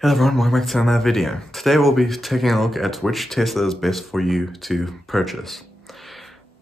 Hello everyone, welcome back to another video. Today we'll be taking a look at which Tesla is best for you to purchase.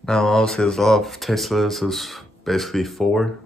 Now obviously there's a lot of Teslas, there's basically four.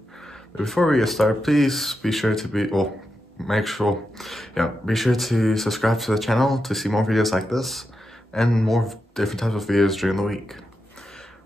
But before we get started, please be sure to be, well, make sure, yeah, be sure to subscribe to the channel to see more videos like this and more different types of videos during the week.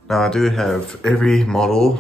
Now I do have every model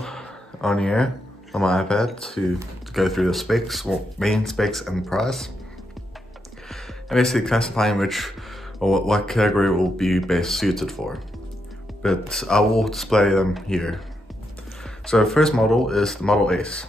on here on my iPad to, to go through the specs, well, main specs and price and basically classifying which or what category will be best suited for. But I will display them here. So first model is the Model S.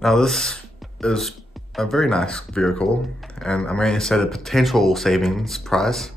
Now this is a very nice vehicle and I'm going to set a potential savings price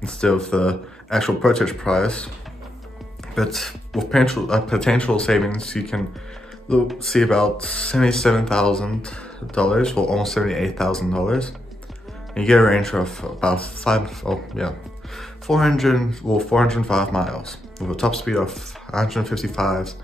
instead of the actual purchase price. But with potential, uh, potential savings, you can see about $77,000 or almost $78,000 you get a range of about five, oh yeah, 400 or 405 miles with a top speed of 155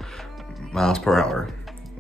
miles per hour.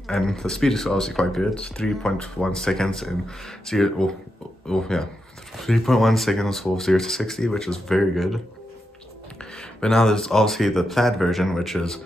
And the speed is obviously quite good, 3.1 seconds in zero, oh, oh yeah, 3.1 seconds for 0 to 60, which is very good. But now there's obviously the plaid version, which is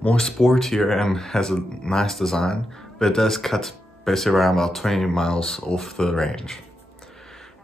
more sportier and has a nice design, but it does cut basically around about 20 miles off the range.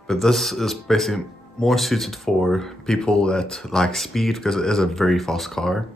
But this is basically more suited for people that like speed because it is a very fast car.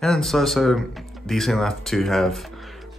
And it's also decent enough to have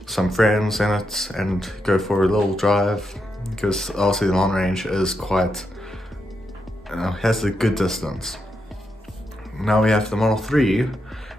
some friends in it and go for a little drive because obviously the long range is quite, you know, has a good distance. Now we have the Model 3,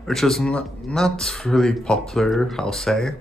which is not, not really popular, I'll say,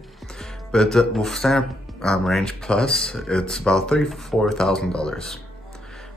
but with standard um, range plus, it's about $34,000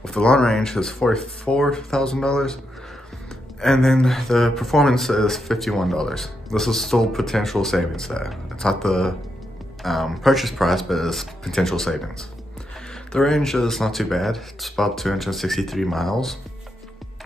with the long range is $44,000 and then the performance is $51. This is still potential savings there. It's not the um, purchase price, but it's potential savings. The range is not too bad. It's about 263 miles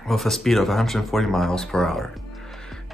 with a speed of 140 miles per hour.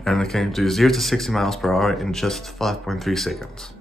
And it can do 0 to 60 miles per hour in just 5.3 seconds.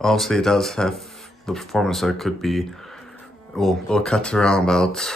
Obviously, it does have the performance that could be, well, cut around about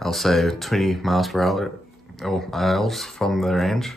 I'll say 20 miles per hour or miles from the range.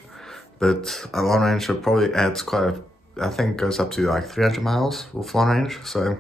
But a long range it probably adds quite a, I think goes up to like 300 miles with long range. So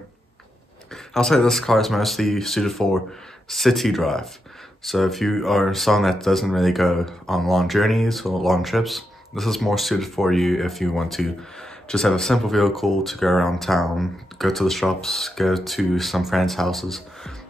I'll say this car is mostly suited for city drive. So if you are someone that doesn't really go on long journeys or long trips, this is more suited for you if you want to just have a simple vehicle to go around town, go to the shops, go to some friends' houses.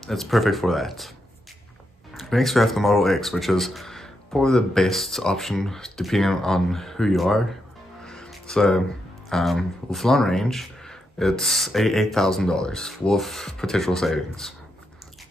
It's perfect for that. Next we have the Model X, which is probably the best option depending on who you are. So um, with long range, it's $88,000 with potential savings.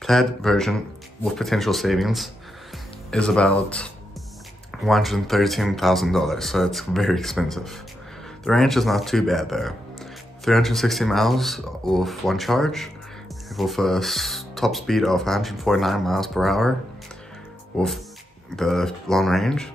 Plaid version with potential savings is about $113,000, so it's very expensive. The range is not too bad though. 360 miles with one charge, with a top speed of 149 miles per hour with the long range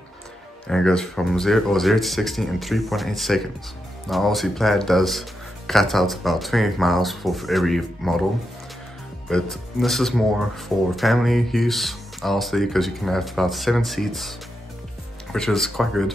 and it goes from 0, oh, 0 to 60 in 3.8 seconds. Now obviously Plaid does cut out about 20 miles for every model but this is more for family use honestly because you can have about 7 seats which is quite good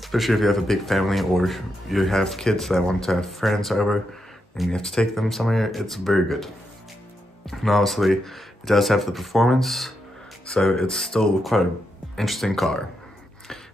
especially if you have a big family or you have kids that want to have friends over and you have to take them somewhere it's very good. And obviously, it does have the performance, so it's still quite an interesting car.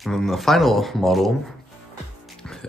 And then the final model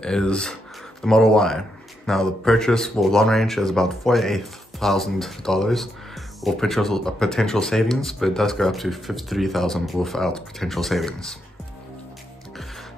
is the Model Y. Now the purchase, well long range is about $48,000 or potential, uh, potential savings, but it does go up to 53000 without potential savings.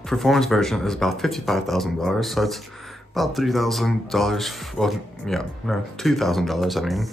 Performance version is about $55,000, so it's about $3,000, well, yeah, no, $2,000 I mean,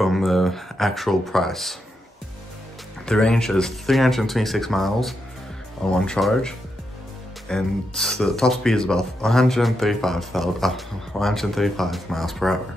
from the actual price. The range is 326 miles on one charge and the top speed is about 135, uh, 135 miles per hour.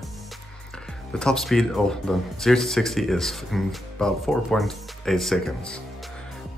The top speed of oh, the 0 to 60 is in about 4.8 seconds.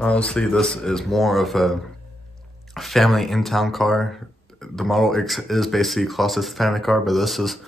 Honestly, this is more of a family in-town car. The Model X is basically classed as a family car, but this is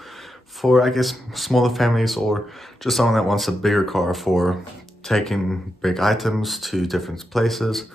for, I guess, smaller families or just someone that wants a bigger car for taking big items to different places.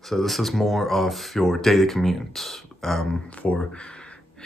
So this is more of your daily commute um, for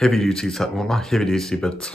heavy duty, well not heavy duty, but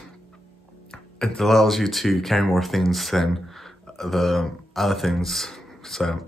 it allows you to carry more things than the other things. So,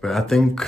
but I think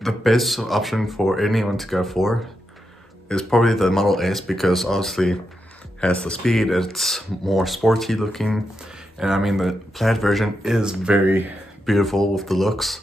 the best option for anyone to go for is probably the Model S because obviously has the speed, it's more sporty looking, and I mean the plaid version is very beautiful with the looks.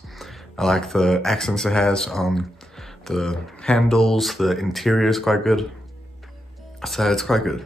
I like the accents it has on the handles, the interior is quite good. So it's quite good.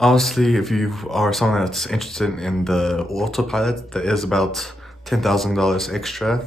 Honestly, if you are someone that's interested in the autopilot, that is about $10,000 extra.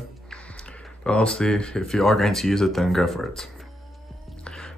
But honestly, if you are going to use it, then go for it.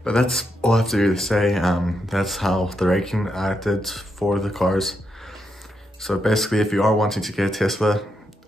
But that's all I have to really say. Um, that's how the ranking did for the cars. So basically, if you are wanting to get a Tesla,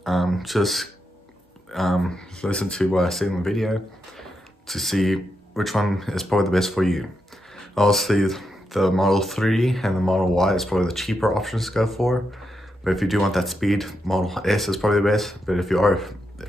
um, just um, listen to what I say in the video to see which one is probably the best for you. Obviously, the Model 3 and the Model Y is probably the cheaper options to go for. But if you do want that speed, Model S is probably the best. But if you are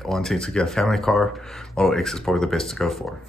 wanting to get a family car, Model X is probably the best to go for.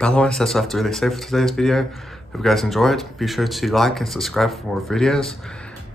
Otherwise, that's all I have to really say for today's video. Hope you guys enjoyed. Be sure to like and subscribe for more videos.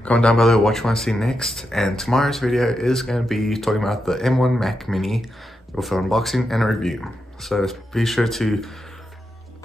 Comment down below what you want to see next. And tomorrow's video is going to be talking about the M1 Mac Mini with an unboxing and review. So be sure to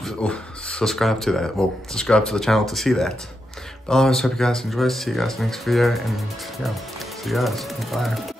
oh, subscribe to that. Well, subscribe to the channel to see that. But otherwise, hope you guys enjoy. See you guys next video. And yeah, see you guys. Bye.